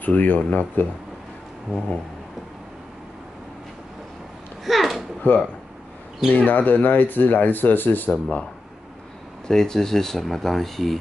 只有那个，哦，呵，你拿的那一只蓝色是什么？这一只是什么东西？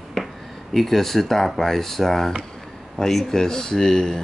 一个是大白鲨，啊，一个是，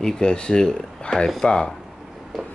一个是海豹。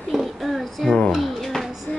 一二三，一二三。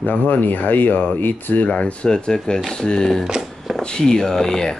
然后你还有一只蓝色，这个是企鹅耶。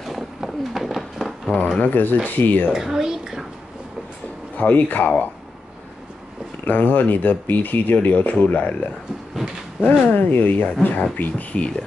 嗯。哦，那个是企鹅。烤一烤。烤一烤啊。然后你的鼻涕就流出来了。嗯，又要擦鼻涕了。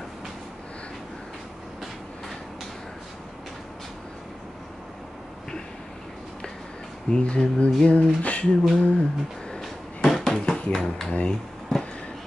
你怎么样是我的小孩？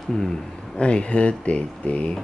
嗯，爱喝爹爹。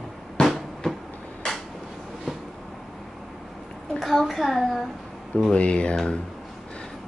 我口渴了。对呀，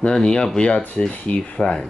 那你要不要吃稀饭？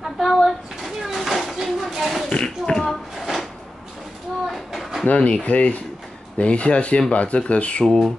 爸爸，我用一个积木给你做。那你可以等一下先把这个书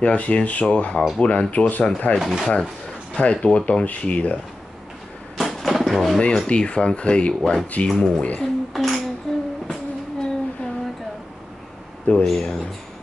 要先收好，不然桌上太你看。太多东西了，哦，没有地方可以玩积木耶。对呀。你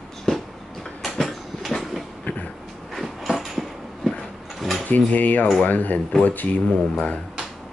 今天要玩很多积木吗？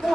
对。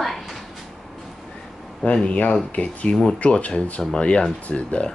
那你要给积木做成什么样子的？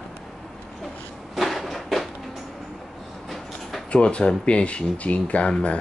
做成变形金刚吗？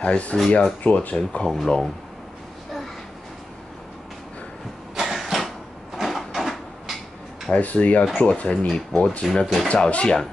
还是要做成恐龙，还是要做成你脖子那个照相。